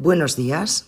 Buenos días,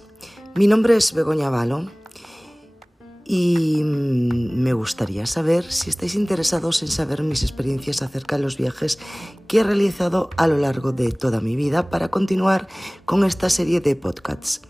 mi nombre es Begoña Valo y mm, me gustaría saber si estáis interesados en saber mis experiencias acerca de los viajes que he realizado a lo largo de toda mi vida para continuar con esta serie de podcasts.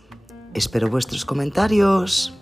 Espero vuestros comentarios.